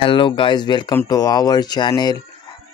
hello guys welcome to our channel.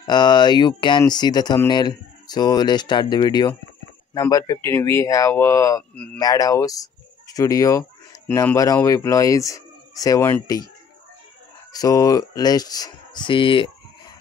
Uh, you can see the thumbnail. So let's start the video. Number 15 we have a madhouse studio. Number of employees 70 so let's see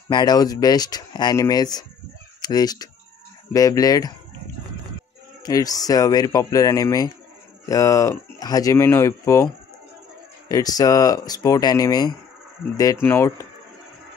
madhouse best animes list. Beyblade it's a very popular anime. Uh, hajime no ippo it's a sport anime Death Note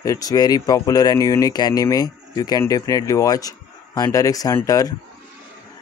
it's very popular and unique anime. You can definitely watch. Hunter x hunter.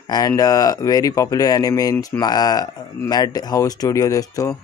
And uh, very popular anime in uh, mad house studio dosto.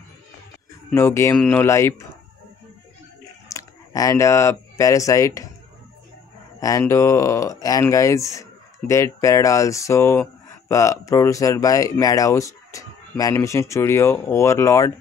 No game no life. And uh, Parasyte. And uh, and guys that paradise also uh, produced by madhouse animation studio overlord.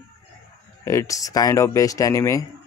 It's kind of best anime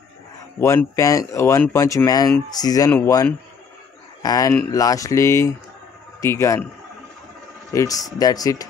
one pan one punch man season 1 and lastly tegan. It's that's it.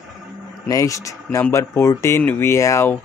Next number 14 we have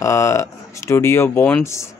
uh, studio bones.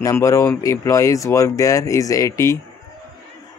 Number of employees work there is 80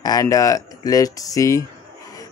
and uh, let's see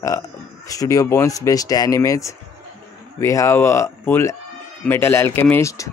uh, studio bones best animes. We have uh, full metal alchemist.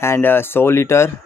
And uh, soul eater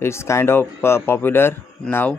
it's kind of uh, popular now.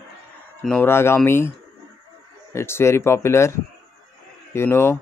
Noragami it's very popular. You know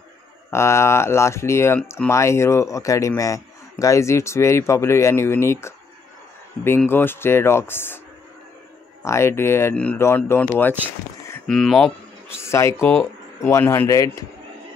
uh, lastly um, my hero academia guys it's very popular and unique. Bungo stray dogs. I don't don't watch. Mob psycho 100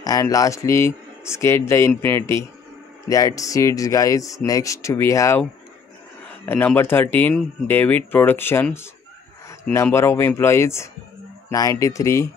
and lastly skate the infinity. That's it guys. Next we have number 13 david productions. Number of employees 93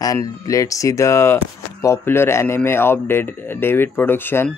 and let's see the popular anime of david production.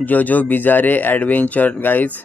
Jojo bizarre adventure guys.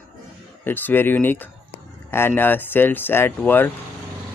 It's very unique. And uh, cells at work.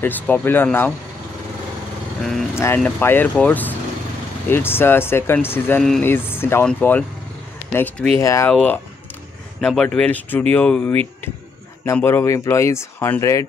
It's popular now. Mm, and fire force. Its uh, second season is downfall. Next we have number 12 studio wit number of employees 100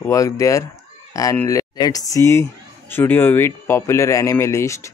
work there. And let's see studio wit popular anime list.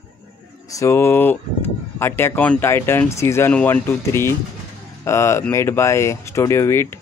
So attack on titan season 1 to 3 uh, made by studio wit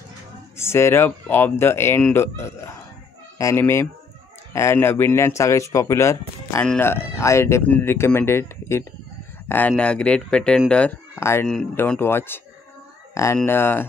seraph of the end uh, anime. And uh, vinland saga is popular and uh, i definitely recommended it. And uh, great pretender i don't watch and uh,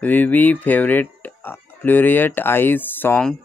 Vivy Fluorite uh, Eyes song.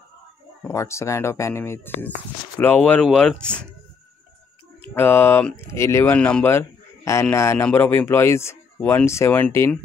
What's the kind of anime it is? CloverWorks uh, 11 number. And uh, number of employees 117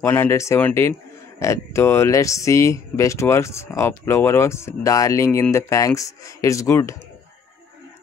117 uh, so let's see best works of CloverWorks. Darling in the Franxx it's good.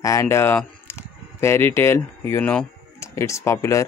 And uh, fairy tail you know it's popular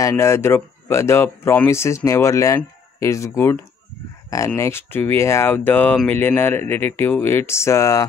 and uh, the, the promises neverland is good. And next we have the millionaire detective. It's uh,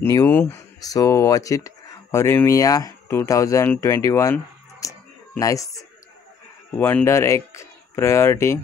new. So watch it. Horimiya 2021 nice. Wonder egg priority.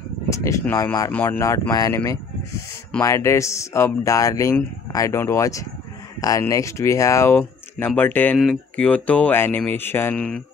It's not my, not my anime. My dress of darling. I don't watch. And next we have number 10 kyoto animation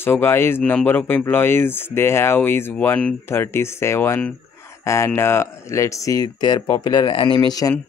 so guys number of employees they have is 137 and uh, let's see their popular animation.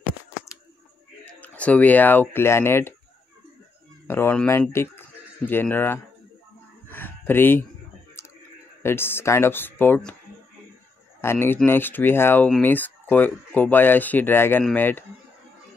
So we have Clannad romantic genre free. It's kind of sport. And next we have miss kobayashi dragon maid.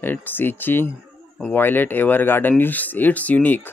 It's ichi violet evergarden. It's it's unique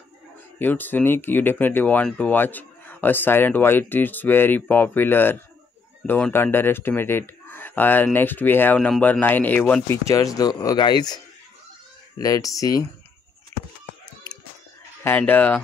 it's unique. You definitely want to watch a silent white. It's very popular. Don't underestimate it. Uh, next we have number 9 a1 pictures though uh, guys. Let's see. And uh,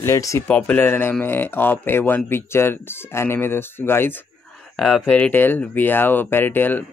let's see popular anime of a1 pictures anime those guys. Uh, fairy tail. We have fairy tail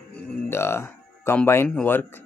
uh, combine work.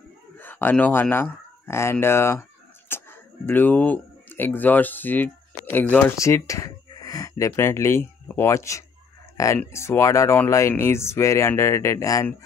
Anohana and uh, blue exorcist exorcist definitely watch. And sword art online is very underrated and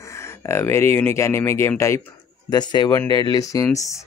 very unique anime game type. The seven deadly sins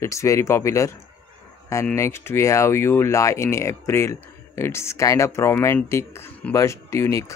it's very popular. And next we have you lie in april. It's kind of romantic but unique.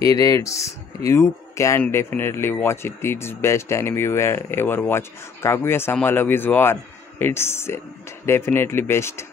It is you can definitely watch it. It's best anime you ever watch. Kaguya sama love is war it's definitely best.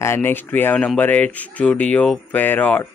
And next we have number 8 studio Pierrot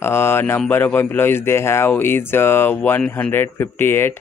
uh, number of employees they have is uh, 158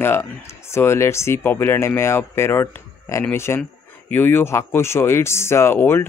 uh, so let's see popular anime of Pierrot animation. Yu Yu Hakusho it's uh, old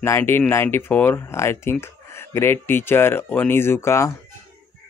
1994 I think. Great teacher Onizuka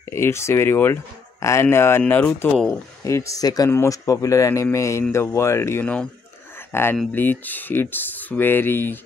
it's very old. And uh, naruto it's second most popular anime in the world you know and bleach. It's very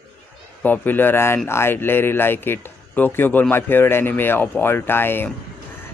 popular and i really like it. Tokyo ghoul my favorite anime of all time.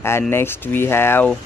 And next we have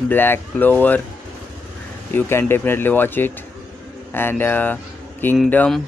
black clover. You can definitely watch it. And uh, kingdom.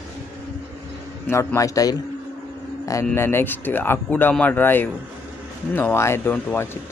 Not my style. And uh, next akudama drive. No i don't watch it.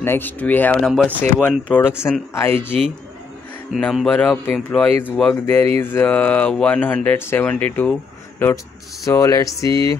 Next we have number 7 production ig number of employees work there is uh, 172 so let's see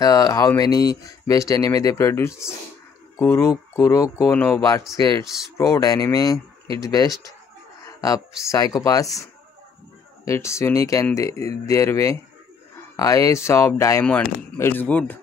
uh, how many best anime they produce. Kuru kuroko no basket sport anime it's best. Uh, psycho-pass it's unique and their way. Ace of diamond it's good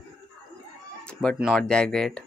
but not that great.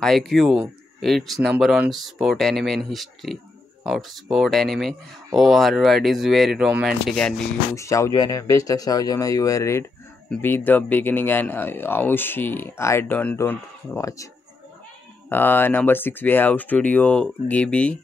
iq its number one sport anime in history. Of sport anime. Oh, her word is very romantic and you shoujo anime best shoujo you ever read. Be the beginning and uh, Aoshi. I don't don't watch. Uh, number six we have Studio Ghibli.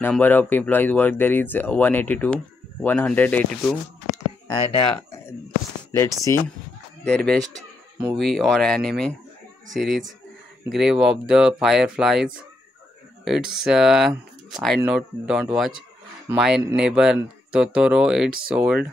Number of employees work there is 182, 182, and uh, let's see their best movie or anime series grave of the fireflies it's uh, i not don't watch. My neighbor totoro it's old.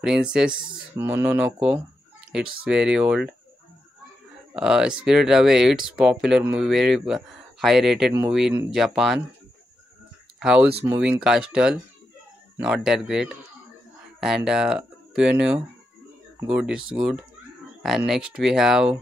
Princess mononoke it's very old. Uh, spirit away it's popular movie very high rated movie in japan. Howl's moving castle not that great. And uh, good it's good. And next we have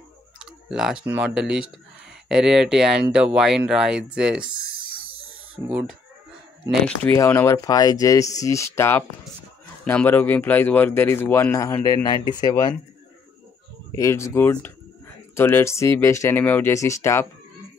last not the least Arrietty and the wind rises good. Next we have number 5 JC staff. Number of employees work there is 197 it's good. So let's see best anime of JC staff.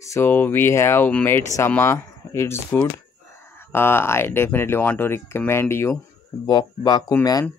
So we have Maid Sama. It's good. Uh, I definitely want to recommend you. Bakuman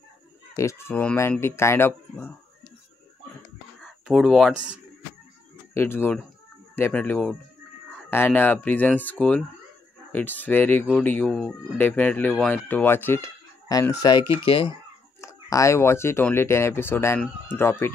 it's romantic kind of food wars it's good. Definitely good. And uh, prison school it's very good. You definitely want to watch it. And psychic i watch it only 10 episode and drop it.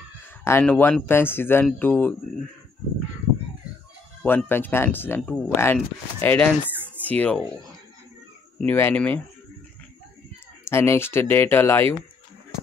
And one punch season 2 one punch man season 2 and eden zero new anime. And next date a live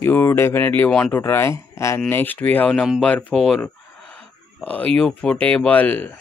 you definitely want to try. And next we have number 4 uh, Ufotable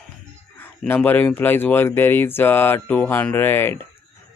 number of employees work there is uh, 200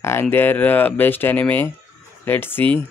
and their uh, best anime let's see.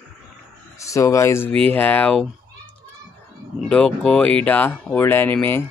So guys we have doko ida old anime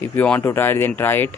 if you want to try it then try it.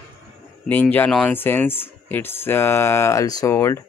Ninja nonsense it's uh, also old.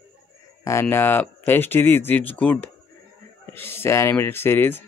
And uh, fate series it's good. It's animated series.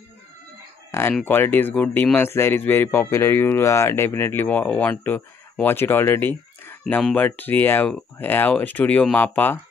And quality is good. Demon slayer is very popular. You uh, definitely wa want to watch it already number three have, have studio mappa.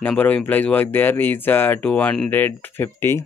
Number of employees work there is uh, 250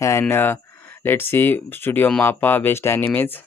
and uh, let's see studio mappa best animes.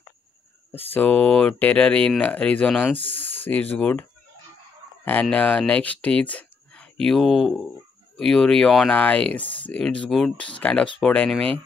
So terror in resonance is good. And uh, next is you yuri on ice it's good kind of sport anime.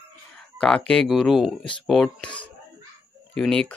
Kakegurui Sports unique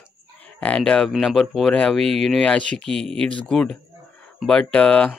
and uh, number 4 have we Inuyashiki it's good. But uh,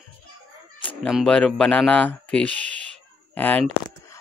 number banana fish. And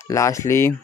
lastly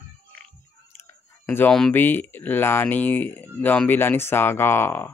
zombie lani zombie lani saga.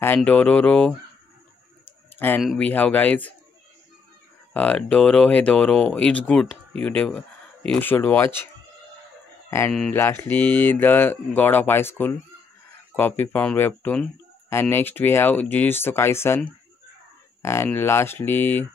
And dororo. And we have guys uh, doro hey doro. It's good. You you should watch. And lastly the god of high school copy from webtoon. And next we have jujutsu kaisen. And lastly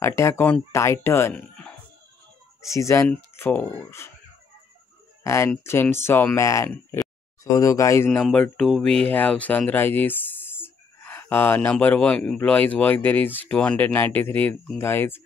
attack on titan season 4 and chainsaw man. So the guys number two we have sunrises. Uh, number one employees work there is 293 guys.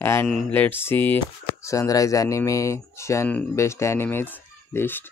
And let's see sunrise animation best animes list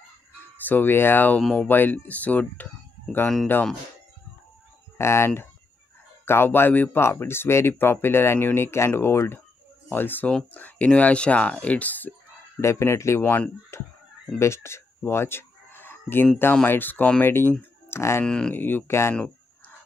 so we have mobile suit gundam and cowboy bebop. It's very popular and unique and old also. Inuyasha it's definitely want best watch. Gintama it's comedy and you can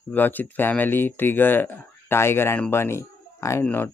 watch it family trigger tiger and bunny. I not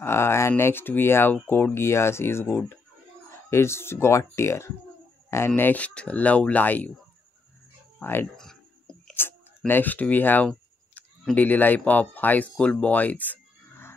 uh, and next we have code geass is good. It's got tier and next love live I next we have daily life of high school boys.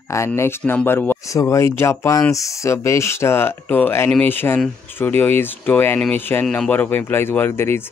And next number one. So guys japan's best uh, to animation studio is toei animation. Number of employees work there is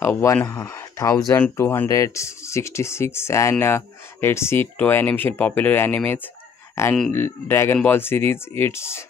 uh, 1266 and uh, let's see toei animation popular animes. And dragon ball series its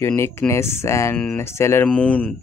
uniqueness and sailor moon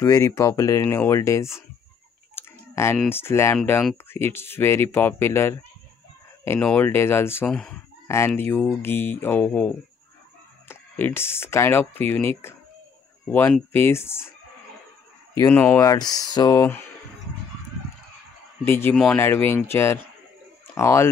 very popular in old days. And slam dunk it's very popular in old days also. And yu-gi-oh! It's kind of unique. One piece you know also digimon adventure all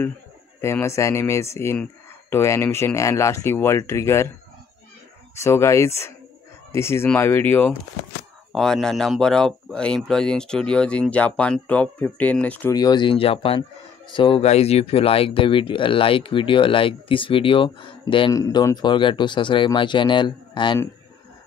famous animes in toei animation and lastly world trigger. So guys this is my video on a number of uh, employees in studios in japan top 15 studios in japan. So guys if you like the video uh, like video like this video then don't forget to subscribe my channel and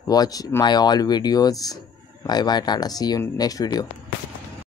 watch my all videos. Bye bye tata. See you next video